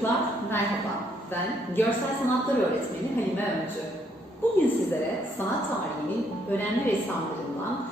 Çocuklar merhaba. Ben görsel sanatlar öğretmeni Halime Öncü. Bugün sizlere sanat tarihinin önemli ressamlarından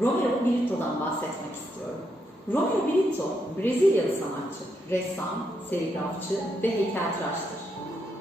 Romero Britto'dan bahsetmek istiyorum. Romero Britto, Brezilyalı sanatçı, ressam, serigrafçı ve heykeltıraştır.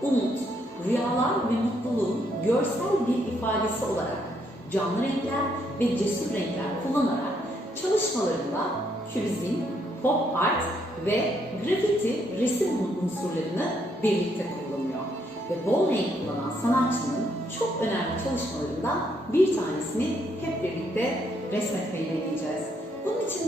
Umut, rüyalar ve mutluluğun görsel bir ifadesi olarak canlı renkler ve cesur renkler kullanarak çalışmalarında kübizm, pop art ve grafiti resim unsurlarını birlikte kullanıyor. Ve bol renk kullanan sanatçının çok önemli çalışmalarından bir tanesini hep birlikte resmetmeyi deneyeceğiz. Bunun için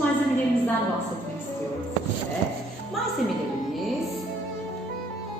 malzemelerimizden bahsetmek istiyorum size. Malzemelerimiz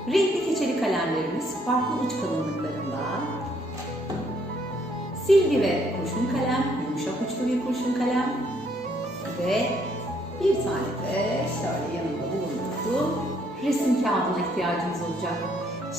renkli keçeli kalemlerimiz farklı uç kalınlıklarında, silgi ve kurşun kalem, yumuşak uçlu bir kurşun kalem ve bir tane de şöyle yanımda bulundurduğum resim kağıdına ihtiyacımız olacak.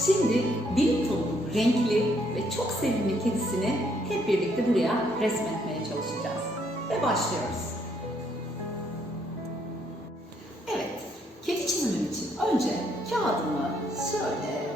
Şimdi Britto'nun renkli ve çok sevimli kedisini hep birlikte buraya resmetmeye çalışacağız. Ve başlıyoruz. Evet, kedi çizimim için önce kağıdımı şöyle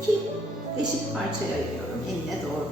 iki eşit parçaya ayırıyorum eline doğru.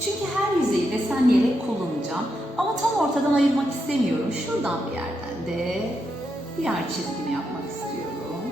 Çünkü her yüzeyi desenleyerek kullanacağım. Ama tam ortadan ayırmak istemiyorum. Şuradan bir yerden de diğer çizgimi yapmak istiyorum.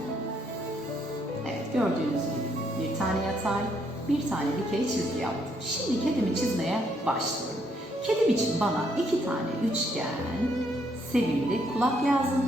Evet gördüğünüz gibi bir tane yatay, bir tane dikey çizgi yaptım. Şimdi kedimi çizmeye başlıyorum. Kedim için bana iki tane üçgen, sevimli kulak lazım.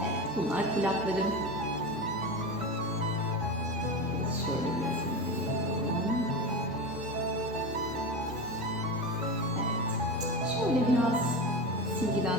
Evet bunlar kulaklarım.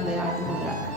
De yardım alarak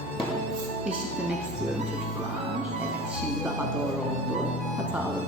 eşitlemek istiyorum çocuklar. Evet şimdi daha doğru oldu. Hatalı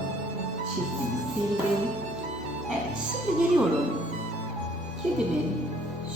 çizgimi sildim. Evet şimdi geliyorum. Kedimin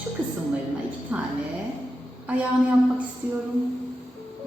şu kısımlarına iki tane ayağını yapmak istiyorum.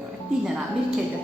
Evet dinlenen bir kedi.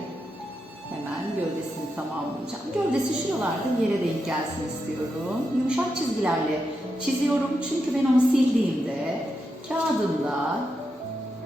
Hemen gövdesini tamamlayacağım. Gövdesi şuralarda yere denk gelsin istiyorum. Yumuşak çizgilerle çiziyorum. Çünkü ben onu sildiğimde kağıdımda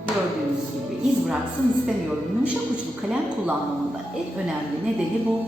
gördüğünüz gibi iz bıraksın istemiyorum. Yumuşak uçlu kalem kullanmamın en önemli nedeni bu.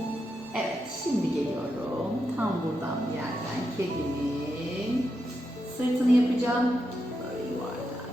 Evet, şimdi geliyorum. Tam buradan bir yerden kedimin sırtını yapacağım. Böyle yuvarlak.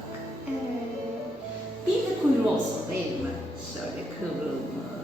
Evet. Bir de kuyruğu olsun değil mi? Şöyle kıvrılmış.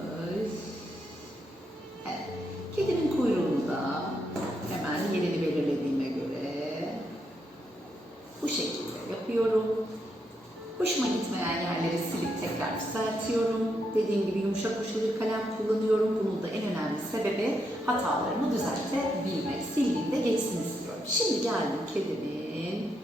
Hoşuma gitmeyen yerleri silip tekrar düzeltiyorum. Dediğim gibi yumuşak uçlu bir kalem kullanıyorum. Bunun da en önemli sebebi hatalarımı düzeltebilmek. Sildiğimde geçsin istiyorum. Şimdi geldim kedimin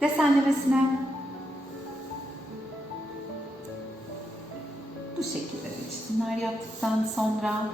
desenlemesine. Bu şekilde de çizimler yaptıktan sonra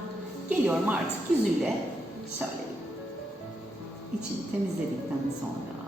geliyorum artık yüzüyle şöyle içini temizledikten sonra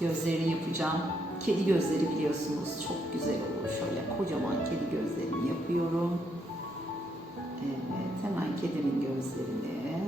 gözlerini yapacağım. Kedi gözleri biliyorsunuz çok güzel olur. Şöyle kocaman kedi gözlerini yapıyorum. Evet, hemen kedimin gözlerini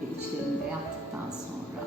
ve içlerini de yaptıktan sonra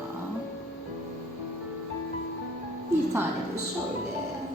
bir tane de şöyle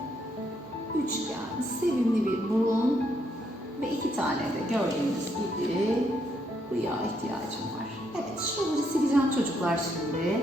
üçgen, sevimli bir burun ve iki tane de gördüğünüz gibi rüya ihtiyacım var. Evet, şuraları sileceğim çocuklar şimdi.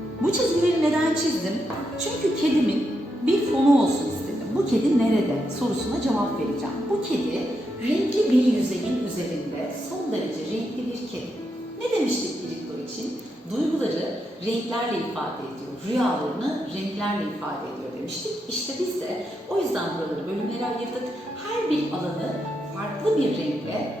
Bu çizgileri neden çizdim? Çünkü kedimin bir fonu olsun istedim. Bu kedi nerede sorusuna cevap vereceğim. Bu kedi renkli bir yüzeyin üzerinde son derece renkli bir kedi. Ne demiştik Biriklo için? Duyguları renklerle ifade ediyor. Rüyalarını renklerle ifade ediyor demiştik. İşte biz de o yüzden buraları bölümlere ayırdık. Her bir alanı farklı bir renkle,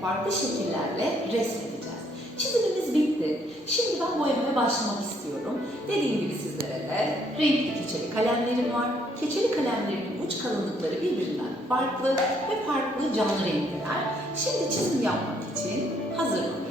farklı şekillerle resmedeceğiz. Çizimimiz bitti. Şimdi ben boyamaya başlamak istiyorum. Dediğim gibi sizlere de renkli keçeli kalemlerim var. Keçeli kalemlerin uç kalınlıkları birbirinden farklı ve farklı canlı renkler. Şimdi çizim yapmak için hazırlanıyorum.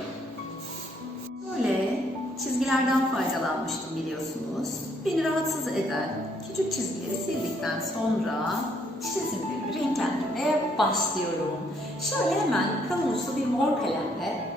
Böyle çizgilerden faydalanmıştım biliyorsunuz. Beni rahatsız eden küçük çizgileri sildikten sonra çizimlerimi renklendirmeye başlıyorum. Şöyle hemen kalın uçlu bir mor kalemle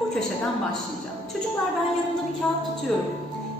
bu köşeden başlayacağım. Çocuklar ben yanımda bir kağıt tutuyorum.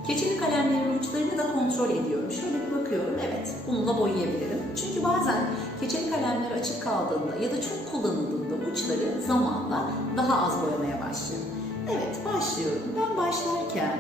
Keçeli kalemlerin uçlarını da kontrol ediyorum. Şöyle bir bakıyorum. Evet, bununla boyayabilirim. Çünkü bazen Keçeli kalemler açık kaldığında ya da çok kullanıldığında uçları zamanla daha az boyamaya başlıyor. Evet başlıyorum. Ben başlarken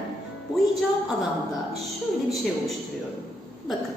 boyayacağım alanda şöyle bir şey oluşturuyorum. Bakın.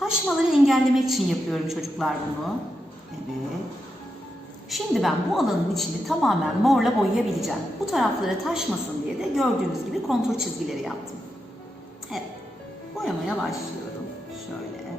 Taşmaları engellemek için yapıyorum çocuklar bunu. Evet. Şimdi ben bu alanın içini tamamen morla boyayabileceğim. Bu taraflara taşmasın diye de gördüğünüz gibi kontur çizgileri yaptım. Evet. Boyamaya başlıyorum. Şöyle.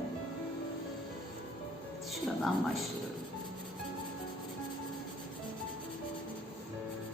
Şuradan başlıyorum.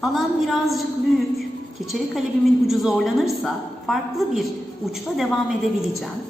Alan birazcık büyük. Keçeli kalemimin ucu zorlanırsa farklı bir uçla devam edebileceğim.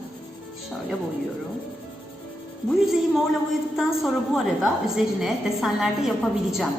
Şöyle boyuyorum. Bu yüzeyi morla boyadıktan sonra bu arada üzerine desenler de yapabileceğim.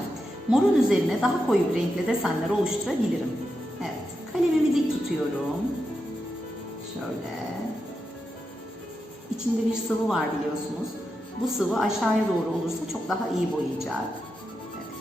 Morun üzerine daha koyu bir renkle desenler oluşturabilirim. Evet, kalemimi dik tutuyorum. Şöyle. İçinde bir sıvı var biliyorsunuz. Bu sıvı aşağıya doğru olursa çok daha iyi boyayacak. Evet.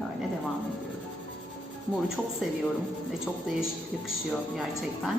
Böyle devam ediyorum. Moru çok seviyorum ve çok da yakışıyor gerçekten.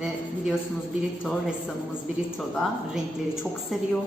Ve biliyorsunuz Brito, ressamımız Brito da renkleri çok seviyor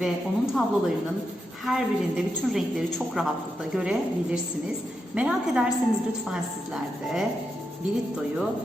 ve onun tablolarının her birinde bütün renkleri çok rahatlıkla görebilirsiniz. Merak ederseniz lütfen sizler de Brito'yu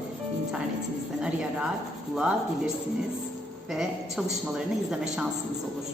internetinizden arayarak bulabilirsiniz ve çalışmalarını izleme şansınız olur.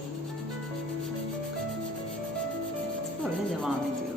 Böyle devam ediyorum.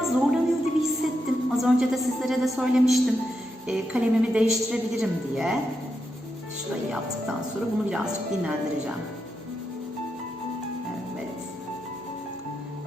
Biraz zorlanıyor gibi hissettim. Az önce de sizlere de söylemiştim. E, kalemimi değiştirebilirim diye. Şurayı yaptıktan sonra bunu birazcık dinlendireceğim. Evet.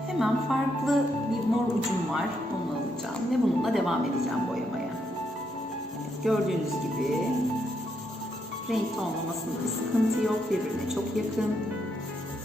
Hemen farklı bir mor ucum var. Onu alacağım ve bununla devam edeceğim boyamaya. Evet, gördüğünüz gibi renk tonlamasında bir sıkıntı yok. Birbirine çok yakın.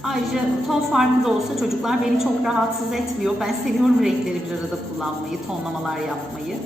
Ayrıca ton farkı da olsa çocuklar beni çok rahatsız etmiyor. Ben seviyorum renkleri bir arada kullanmayı, tonlamalar yapmayı.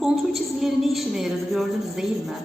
Kontur çizgileri ne işime yaradı gördünüz değil mi?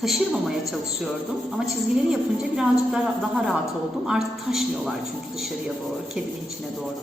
Taşırmamaya çalışıyordum ama çizgileri yapınca birazcık daha, daha rahat oldum. Artık taşmıyorlar çünkü dışarıya doğru, kedimin içine doğru.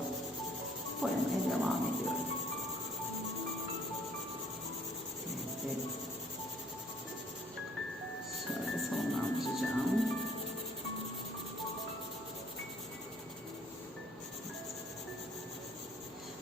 Boyamaya devam ediyorum. Şöyle sonlandıracağım.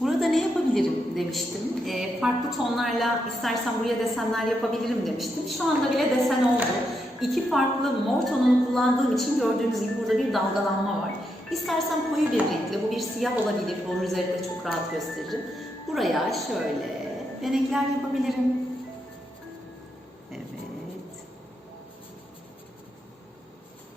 Burada ne yapabilirim demiştim. E, farklı tonlarla istersen buraya desenler yapabilirim demiştim. Şu anda bile desen oldu. İki farklı mor tonunu kullandığım için gördüğünüz gibi burada bir dalgalanma var. İstersen koyu bir renkle, bu bir siyah olabilir. Onun üzerinde çok rahat gösteririm. Buraya şöyle benekler yapabilirim.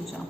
Olacağım.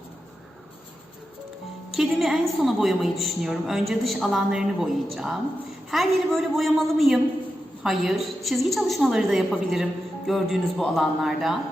Kedimi en sona boyamayı düşünüyorum. Önce dış alanlarını boyayacağım. Her yeri böyle boyamalı mıyım? Hayır. Çizgi çalışmaları da yapabilirim gördüğünüz bu alanlarda.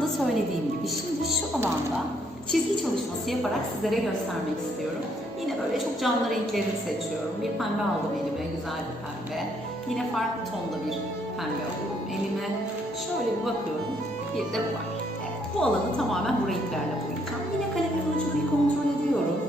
Da söylediğim gibi şimdi şu alanda çizgi çalışması yaparak sizlere göstermek istiyorum. Yine böyle çok canlı renklerini seçiyorum. Bir pembe aldım elime, güzel bir pembe. Yine farklı tonda bir pembe alıyorum elime. Şöyle bir bakıyorum, bir de bu var. Evet, bu alanı tamamen bu renklerle boyayacağım. Yine kalemin ucunu bir kontrol ediyorum.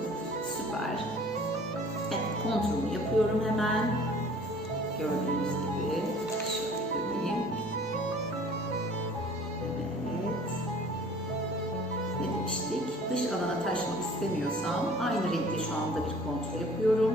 Süper. Evet, kontrolünü yapıyorum hemen. Gördüğünüz gibi. Dış alana taşmak istemiyorsam aynı renkte şu anda bir kontrol yapıyorum.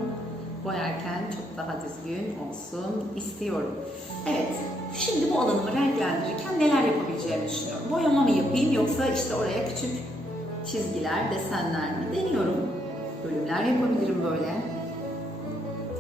Boyarken çok daha düzgün olsun istiyorum. Evet, şimdi bu alanımı renklendirirken neler yapabileceğimi düşünüyorum. Boyama mı yapayım yoksa işte oraya küçük çizgiler, desenler mi deniyorum. Bölümler yapabilirim böyle.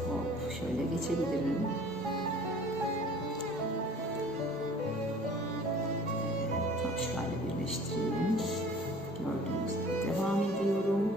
Hop, şöyle geçebilirim. Tam şöyle birleştireyim. Gördüğünüz gibi devam ediyorum.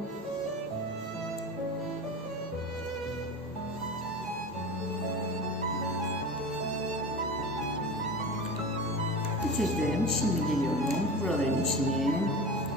Bitirdim. Şimdi geliyorum. Buraların içini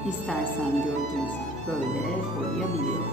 istersen gördüğünüz gibi böyle boyayabiliyorum.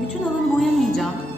Bütün alanı boyamayacağım.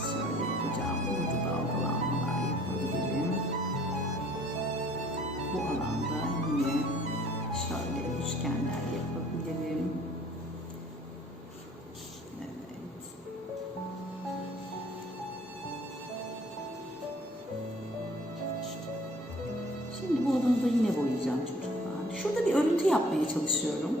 Şimdi bu alanı da yine boyayacağım çocuklar. Şurada bir örüntü yapmaya çalışıyorum.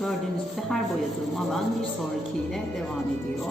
Gördüğünüz gibi her boyadığım alan bir sonrakiyle devam ediyor.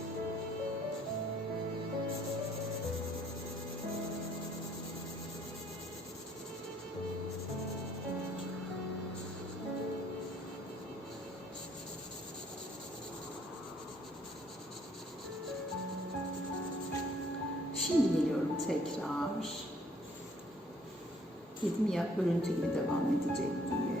Örüntü gibi devam edecek diye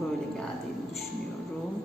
böyle geldiğini düşünüyorum.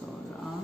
Sonra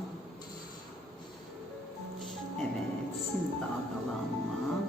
evet şimdi dalgalanma.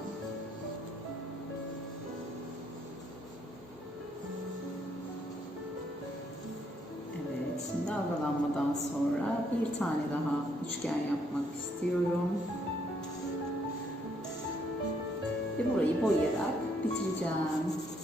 Evet şimdi dalgalanmadan sonra bir tane daha üçgen yapmak istiyorum. Ve burayı boyayarak bitireceğim.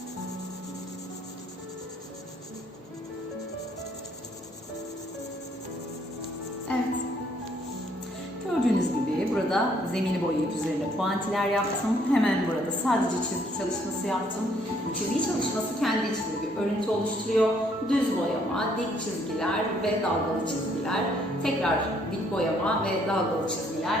Zemini boyayıp üzerine puantiler yaptım. Hemen burada sadece çizgi çalışması yaptım. Bu çizgi çalışması kendi içinde bir örüntü oluşturuyor. Düz boyama, dik çizgiler ve dalgalı çizgiler. Tekrar dik boyama ve dalgalı çizgiler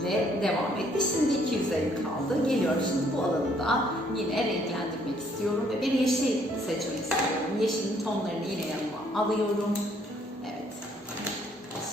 ile devam etti. Şimdi iki yüzeyi kaldı. Geliyorum şimdi bu alanı da yine renklendirmek istiyorum ve bir yeşil seçmek istiyorum. Yeşilin tonlarını yine yanıma alıyorum. Evet.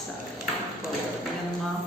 Şöyle koyuyorum yanıma.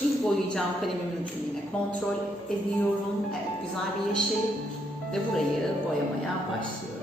İlk boyayacağım kalemimin ucunu kontrol ediyorum. Evet güzel bir yeşil ve burayı boyamaya başlıyorum.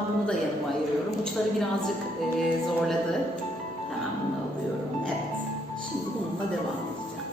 Hemen bunu da yanıma ayırıyorum. Uçları birazcık e, zorladı. Hemen bunu alıyorum. Evet. Şimdi bununla devam edeceğim.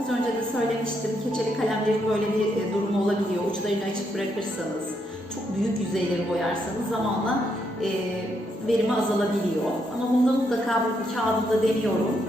Az önce de söylemiştim. Keçeli kalemlerin böyle bir e, durumu olabiliyor. Uçlarını açık bırakırsanız, çok büyük yüzeyleri boyarsanız zamanla e, verimi azalabiliyor. Ama bunda mutlaka bu kağıdımda deniyorum.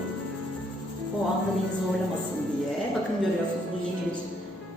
O anda beni zorlamasın diye. Bakın görüyorsunuz bu yeni bir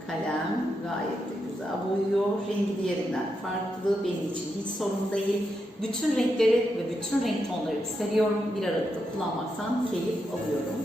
kalem. Gayet de güzel boyuyor. Rengi diğerinden farklı. Benim için hiç sorun değil. Bütün renkleri ve bütün renk tonlarını seviyorum. Bir aralıkta kullanmaktan keyif alıyorum.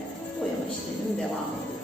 Evet, boyama işlemim devam ediyor.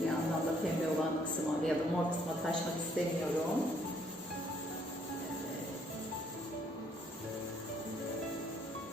Bir yandan da pembe olan kısma ya da mor kısma taşmak istemiyorum.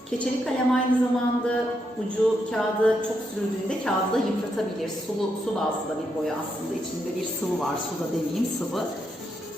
Keçeli kalem aynı zamanda ucu kağıdı çok sürüldüğünde kağıdı da yıpratabilir. Sulu, su bazlı bir boya aslında. İçinde bir sıvı var. Su da demeyeyim sıvı.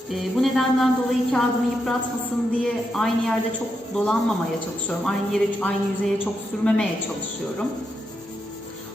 Ee, bu nedenden dolayı kağıdımı yıpratmasın diye aynı yerde çok dolanmamaya çalışıyorum. Aynı yere, aynı yüzeye çok sürmemeye çalışıyorum.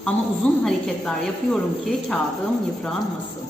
Ama uzun hareketler yapıyorum ki kağıdım yıpranmasın.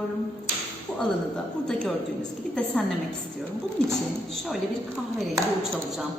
Şimdi geliyorum. Bu alanı da burada gördüğünüz gibi desenlemek istiyorum. Bunun için şöyle bir kahverengi uç alacağım.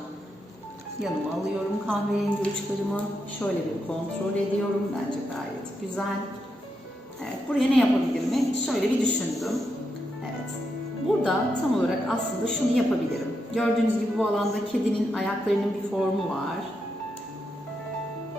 Yanıma alıyorum kahverengi uçlarımı. Şöyle bir kontrol ediyorum. Bence gayet güzel. Evet, buraya ne yapabilir mi? Şöyle bir düşündüm. Evet. Burada tam olarak aslında şunu yapabilirim. Gördüğünüz gibi bu alanda kedinin ayaklarının bir formu var.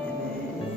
Evet.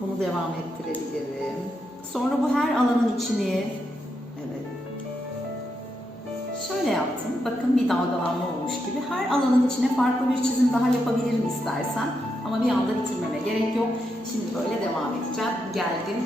Bunu devam ettirebilirim. Sonra bu her alanın içini evet yaptım. Bakın bir dalgalanma olmuş gibi. Her alanın içine farklı bir çizim daha yapabilirim istersen. Ama bir anda bitirmeme gerek yok. Şimdi böyle devam edeceğim. Geldim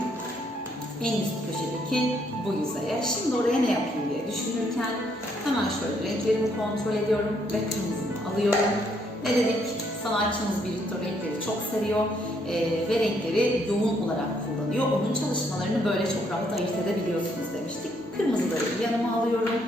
en üst köşedeki bu yüzeye. Şimdi oraya ne yapayım diye düşünürken hemen şöyle renklerimi kontrol ediyorum ve kırmızımı alıyorum. Ne dedik? Sanatçımız Birlikte renkleri çok seviyor eee, ve renkleri yoğun olarak kullanıyor. Onun çalışmalarını böyle çok rahat ayırt edebiliyorsunuz demiştik. Kırmızıları yanıma alıyorum.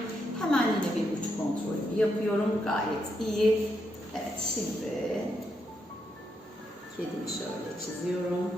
Hemen yine bir uç kontrolü yapıyorum. Gayet iyi. Evet şimdi kedimi şöyle çiziyorum.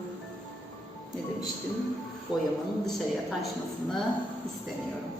Ne demiştim? Boyamanın dışarıya taşmasını istemiyorum.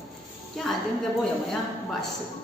Geldim ve boyamaya başladım.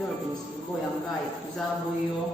Gördüğünüz gibi boyam gayet güzel boyuyor.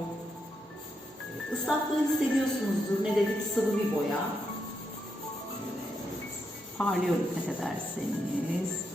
Islaklığı hissediyorsunuzdur. Ne dedik? Sıvı bir boya. Evet. Parlıyor dikkat ederseniz.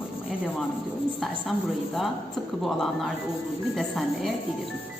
Boyamaya devam ediyorum. İstersen burayı da tıpkı bu alanlarda olduğu gibi desenleyebilirim.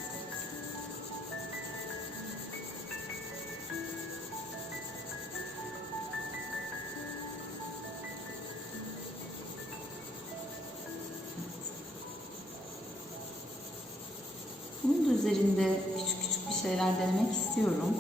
Üzerinde küçük küçük bir şeyler denemek istiyorum.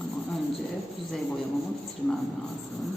Ama önce yüzey boyamamı bitirmem lazım.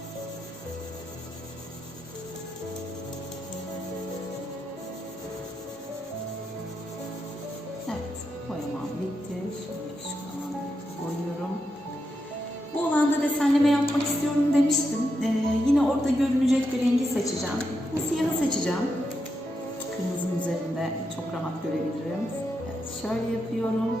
Üzerinde çok rahat görebilirim. Evet, şöyle yapıyorum.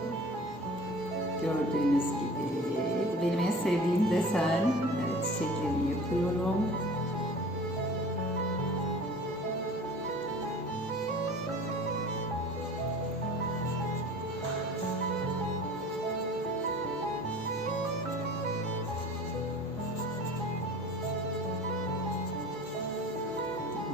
Gördüğünüz gibi benim en sevdiğim desen. Evet, çiçeklerimi yapıyorum.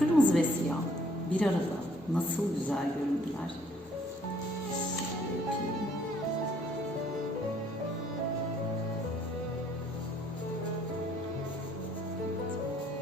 Kırmızı ve siyah bir arada nasıl güzel göründüler.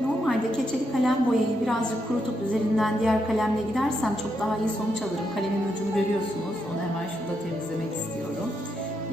Normalde keçeli kalem boyayı birazcık kurutup üzerinden diğer kalemle gidersem çok daha iyi sonuç alırım. Kalemin ucunu görüyorsunuz. Onu hemen şurada temizlemek istiyorum.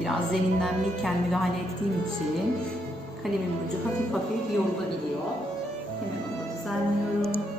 Biraz zeminlenmeyken müdahale ettiğim için kalemin ucu hafif hafif yorulabiliyor. Hemen onu da düzenliyorum.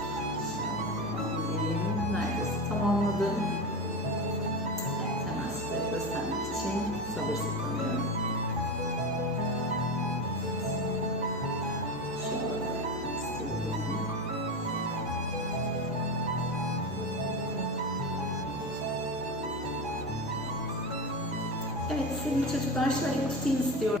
Evet sevgili çocuklar şöyle tutayım istiyorum.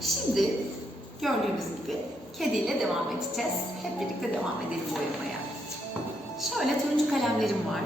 Şimdi gördüğünüz gibi kediyle devam edeceğiz. Hep birlikte devam edelim boyamaya. Şöyle turuncu kalemlerim var.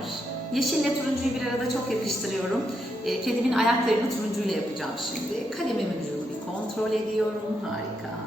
Yeşille turuncuyu bir arada çok yakıştırıyorum. Ee, kedimin ayaklarını turuncuyla yapacağım şimdi. Kalemimin ucunu bir kontrol ediyorum. Harika.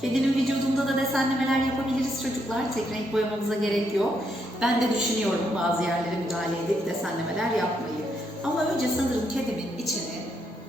Kedinin vücudunda da desenlemeler yapabiliriz çocuklar. Tek renk boyamamıza gerek yok. Ben de düşünüyorum bazı yerlere müdahale edip desenlemeler yapmayı. Ama önce sanırım kedimin içini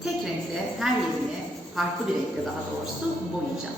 tek renkle her yerini farklı bir renkle daha doğrusu boyayacağım.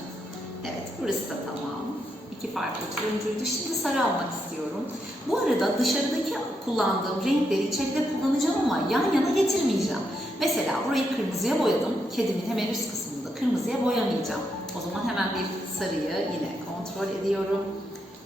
Evet burası da tamam. İki farklı turuncuydu. Şimdi sarı almak istiyorum. Bu arada dışarıdaki kullandığım renkleri içeride kullanacağım ama yan yana getirmeyeceğim. Mesela burayı kırmızıya boyadım. Kedimin hemen üst kısmında kırmızıya boyamayacağım. O zaman hemen bir sarıyı yine kontrol ediyorum.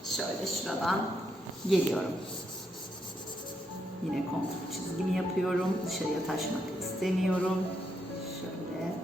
Şöyle şuradan geliyorum. Yine kontrol çizgimi yapıyorum. Dışarıya taşmak istemiyorum. Şöyle.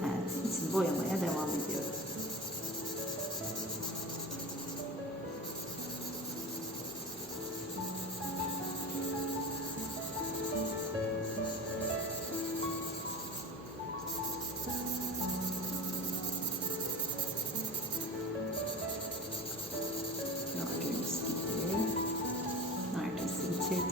Evet, içini boyamaya devam ediyorum.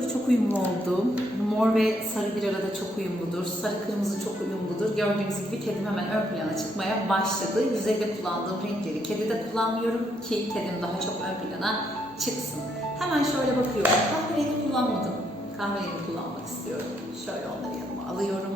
Turuncu çok uyumlu oldu. Mor ve sarı bir arada çok uyumludur. Sarı kırmızı çok uyumludur. Gördüğünüz gibi kedim hemen ön plana çıkmaya başladı. Yüzeyde kullandığım renkleri kedide kullanmıyorum ki kedim daha çok ön plana çıksın. Hemen şöyle bakıyorum. Kahverengi kullanmadım. Kahverengi kullanmak istiyorum. Şöyle onları yanıma alıyorum.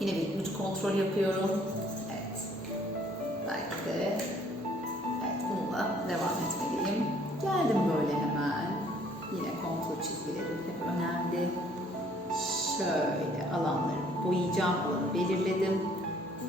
Yine bir uç kontrol yapıyorum. Evet. Belki de evet, bununla devam etmeliyim. Geldim böyle hemen. Yine kontrol çizgilerim hep önemli. Şöyle alanları boyayacağım alanı belirledim.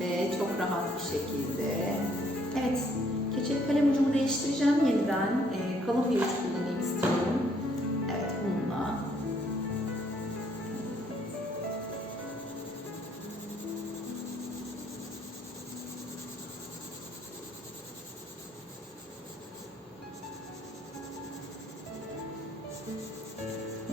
Ve çok rahat bir şekilde. Evet, keçeli kalem ucumu değiştireceğim yeniden. Ee, kalın bir uç kullanayım istiyorum.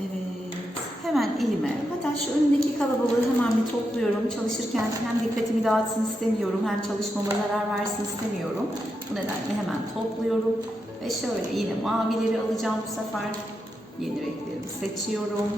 Evet, hemen elime, hatta şu önündeki kalabalığı hemen bir topluyorum. Çalışırken hem dikkatimi dağıtsın istemiyorum, hem çalışmama zarar versin istemiyorum. Bu nedenle hemen topluyorum. Ve şöyle yine mavileri alacağım bu sefer. Yeni renklerimi seçiyorum.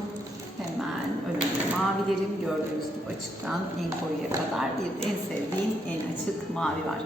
Hemen önümde mavilerim gördüğünüz gibi açıktan en koyuya kadar bir en sevdiğim en açık mavi var.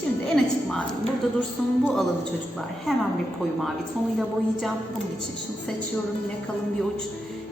Şimdi en açık mavi burada dursun. Bu alanı çocuklar hemen bir koyu mavi tonuyla boyayacağım. Bunun için şunu seçiyorum. Yine kalın bir uç.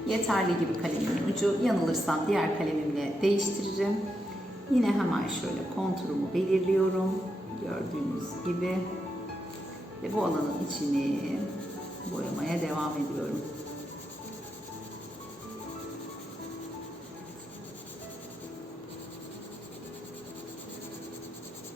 Yeterli gibi kalemimin ucu. Yanılırsam diğer kalemimle değiştiririm. Yine hemen şöyle konturumu belirliyorum. Gördüğünüz gibi. Ve bu alanın içini boyamaya devam ediyorum.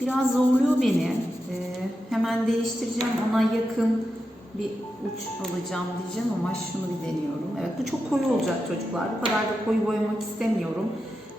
Biraz zorluyor beni. Ee, hemen değiştireceğim. Ona yakın bir uç alacağım diyeceğim ama şunu bir deniyorum. Evet bu çok koyu olacak çocuklar. Bu kadar da koyu boyamak istemiyorum.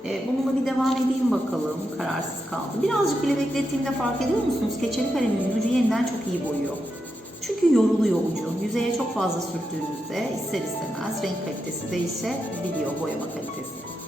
Ee, bununla bir devam edeyim bakalım. Kararsız kaldım. Birazcık bile beklettiğimde fark ediyor musunuz? Keçeli kalemimin ucu yeniden çok iyi boyuyor. Çünkü yoruluyor ucu. Yüzeye çok fazla sürttüğünüzde ister istemez renk kalitesi değişebiliyor boyama kalitesi.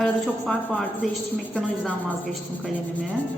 Arada çok fark vardı. Değiştirmekten o yüzden vazgeçtim kalemimi.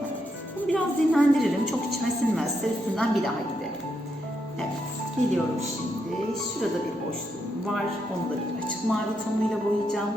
Evet. Bunu biraz dinlendiririm. Çok içime sinmezse üstünden bir daha giderim. Evet. Geliyorum şimdi. Şurada bir boşluğum var. Onu da bir açık mavi tonuyla boyayacağım.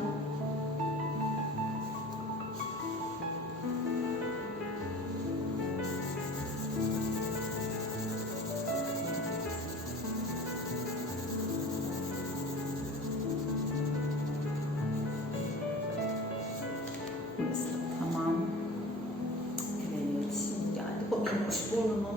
Minnoş burnunu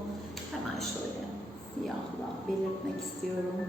hemen şöyle siyahla belirtmek istiyorum.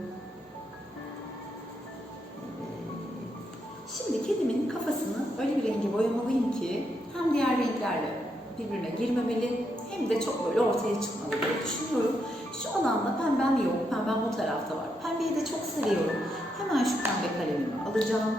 Şimdi kedimin kafasını öyle bir renge boyamalıyım ki hem diğer renklerle birbirine girmemeli hem de çok böyle ortaya çıkmalı diye düşünüyorum. Şu alanda pembem yok, pembem bu tarafta var. Pembeyi de çok seviyorum. Hemen şu pembe kalemimi alacağım.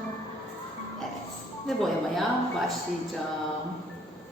Evet. Ve boyamaya başlayacağım.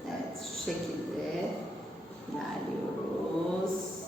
Evet şu şekilde ilerliyoruz.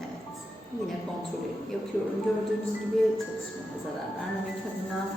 Evet. Yine kontrolü yapıyorum. Gördüğünüz gibi çalışmama zarar vermemek adına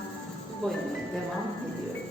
boyamaya devam ediyorum.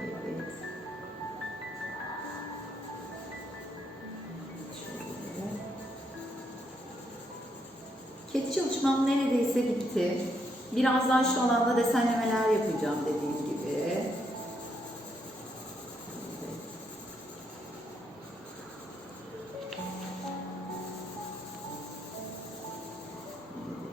Evet. Kedi çalışmam neredeyse bitti. Birazdan şu alanda desenlemeler yapacağım dediğim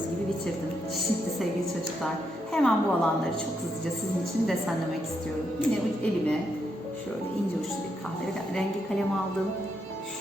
gördüğünüz gibi bitirdim. Şimdi sevgili çocuklar, hemen bu alanları çok hızlıca sizin için desenlemek istiyorum. Yine elime şöyle ince uçlu bir kahve rengi kalem aldım.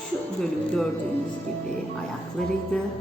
Şu bölüm gördüğünüz gibi ayaklarıydı.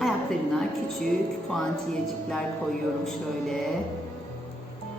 Ayaklarına küçük puantiyecikler koyuyorum şöyle.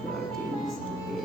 Gördüğünüz gibi.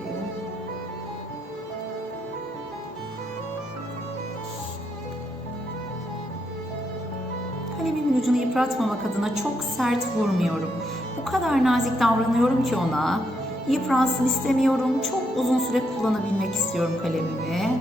Kalemimin ucunu yıpratmamak adına çok sert vurmuyorum. Bu kadar nazik davranıyorum ki ona. Yıpransın istemiyorum. Çok uzun süre kullanabilmek istiyorum kalemimi.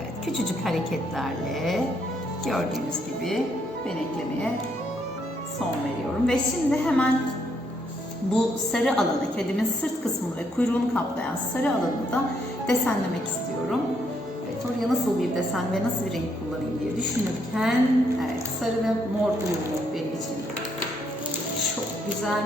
Evet, küçücük hareketlerle gördüğünüz gibi beneklemeye son veriyorum. Ve şimdi hemen bu sarı alanı, kedimin sırt kısmını ve kuyruğunu kaplayan sarı alanını da desenlemek istiyorum. Oraya nasıl bir desen ve nasıl bir renk kullanayım diye düşünürken, evet, sarı ve mor uyumu benim için çok güzel.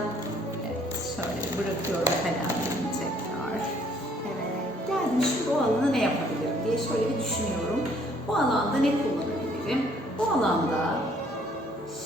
Evet, şöyle bırakıyorum kalemlerimi tekrar. Evet, geldim şimdi o alana ne yapabilirim diye şöyle bir düşünüyorum. Bu alanda ne kullanabilirim? Bu alanda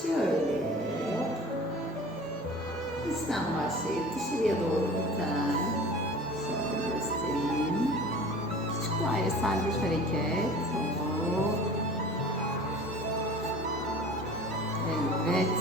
şöyle üstten başlayıp dışarıya doğru biten şöyle göstereyim. Dairesel bir hareket. Evet.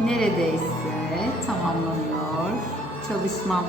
Neredeyse tamamlanıyor çalışmam.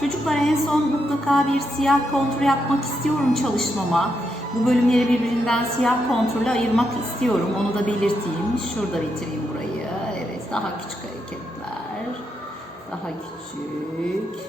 Çocuklar en son mutlaka bir siyah kontrol yapmak istiyorum çalışmama. Bu bölümleri birbirinden siyah kontrolle ayırmak istiyorum. Onu da belirteyim. Şurada bitireyim burayı. Evet daha küçük hareketler. Daha küçük.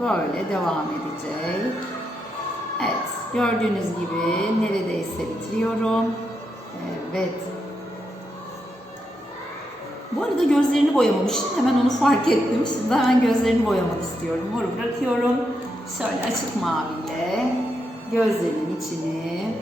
Böyle devam edecek. Evet gördüğünüz gibi neredeyse bitiriyorum. Evet. Bu arada gözlerini boyamamıştım. Hemen onu fark ettim. Şimdi hemen gözlerini boyamak istiyorum. Moru bırakıyorum. Şöyle açık maviyle gözlerinin içini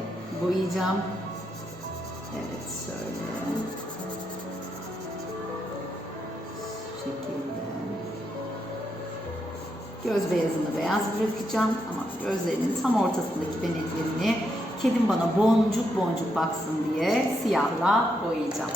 boyayacağım. Evet şöyle. Şu şekilde. Göz beyazını beyaz bırakacağım ama gözlerinin tam ortasındaki beneklerini kedim bana boncuk boncuk baksın diye siyahla boyayacağım.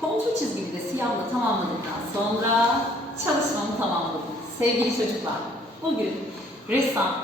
Kontrol çizgimi de siyahla tamamladıktan sonra çalışmamı tamamladım. Sevgili çocuklar, bugün ressam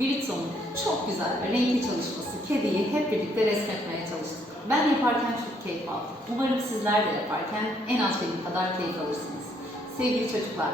Britton'un çok güzel ve renkli çalışması kediyi hep birlikte resmetmeye çalıştık. Ben yaparken çok keyif aldım. Umarım sizler de yaparken en az benim kadar keyif alırsınız. Sevgili çocuklar,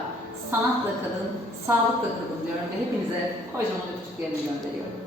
sanatla kalın, sağlıkla kalın diyorum ve hepinize kocaman öpücüklerimi gönderiyorum.